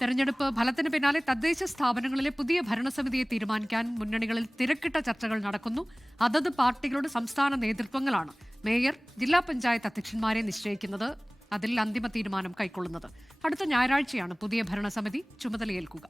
തെരഞ്ഞെടുപ്പ് ഫലത്തിന് പിന്നാലെ തദ്ദേശ സ്ഥാപനങ്ങളിലെ പുതിയ ഭരണസമിതിയെ തീരുമാനിക്കാൻ മുന്നണികളിൽ തിരക്കിട്ട ചർച്ചകൾ നടക്കുന്നു. അതത് പാർട്ടികളുടെ സംസ്ഥാന നേതൃത്വങ്ങളാണ് മേയർ ജില്ലാ പഞ്ചായത്ത് അധ്യക്ഷന്മാരെ നിശ്ചയിക്കുന്നത്. അതിൽ അന്തിമ തീരുമാനം കൈക്കൊള്ളുന്നത്. അടുത്ത ഞായറാഴ്ചയാണ് പുതിയ ഭരണസമിതി ചുമതലയേൽക്കുക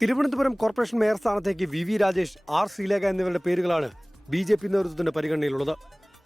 തിരുവനന്തപുരം കോർപ്പറേഷൻ മേയർ സ്ഥാനത്തേക്ക് V V Rajesh R Sreelekha എന്നിവരുടെ പേരുകളാണ് ബി ജെ പി നേതൃത്വത്തിന്റെ പരിഗണനയിലുള്ളത്.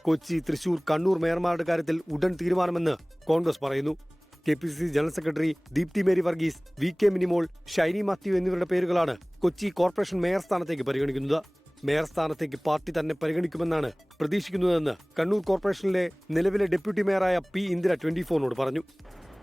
കൊച്ചി തൃശൂർ കണ്ണൂർ മേയർമാരുടെ കാര്യത്തിൽ ഉടൻ തീരുമാനമെന്ന് കോൺഗ്രസ് പറയുന്നു. K P C C general secretary Deepthi Mary Varghese V K Minimol Shiny Mathew എന്നിവരുടെ പേരുകളാണ് കൊച്ചി കോർപ്പറേഷൻ മേയർ സ്ഥാനത്തേക്ക് പരിഗണിക്കുന്നത്. മേയർ സ്ഥാനത്തേക്ക് പാർട്ടി തന്നെ പരിഗണിക്കുമെന്നാണ് പ്രതീക്ഷിക്കുന്നതെന്ന് കണ്ണൂർ കോർപ്പറേഷനിലെ നിലവിലെ ഡെപ്യൂട്ടി മേയറായ പി ഇന്ദിര ട്വന്റി ഫോറിനോട് പറഞ്ഞു.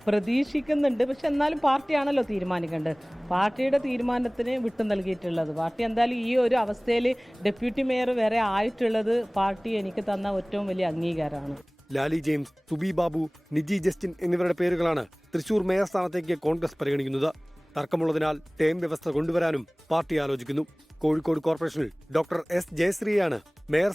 പ്രതീക്ഷിക്കുന്നുണ്ട്. പക്ഷെ എന്നാലും പാർട്ടിയാണല്ലോ തീരുമാനിക്കേണ്ടത്. പാർട്ടിയുടെ തീരുമാനത്തിന് വിട്ടു നൽകിയിട്ടുള്ളത്. പാർട്ടി എന്തായാലും ഈ ഒരു അവസ്ഥയിൽ ഡെപ്യൂട്ടി മേയർ വരെ ആയിട്ടുള്ളത് പാർട്ടി എനിക്ക് തന്ന ഏറ്റവും വലിയ അംഗീകാരമാണ്. ലാലി ജെയിംസ് സുബി ബാബു നിജി ജസ്റ്റിൻ എന്നിവരുടെ പേരുകളാണ് തൃശൂർ മേയർ സ്ഥാനത്തേക്ക് കോൺഗ്രസ് പരിഗണിക്കുന്നത്. തർക്കമുള്ളതിനാൽ ടേം വ്യവസ്ഥ കൊണ്ടുവരാനും പാർട്ടി ആലോചിക്കുന്നു. കോഴിക്കോട് കോർപ്പറേഷനിൽ ഡോക്ടർ എസ് ജയശ്രീയാണ് മേയർ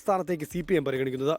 സ്ഥാനത്തേക്ക് സി പി എം പരിഗണിക്കുന്നത്.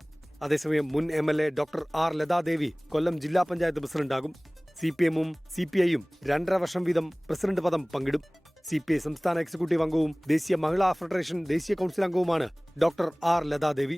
അതേസമയം മുൻ M L A doctor R Lathadevi Kollam ജില്ലാ പഞ്ചായത്ത് പ്രസിഡന്റാകും. സി പി എമ്മും സി പി ഐയും രണ്ടര വർഷം വീതം പ്രസിഡന്റ് പദം പങ്കിടും. സി പി ഐ സംസ്ഥാന എക്സിക്യൂട്ടീവ് അംഗവും ദേശീയ മഹിളാ ഫെഡറേഷൻ ദേശീയ കൌൺസിൽ അംഗവുമാണ് ഡോക്ടർ ആർ ലതാദേവി.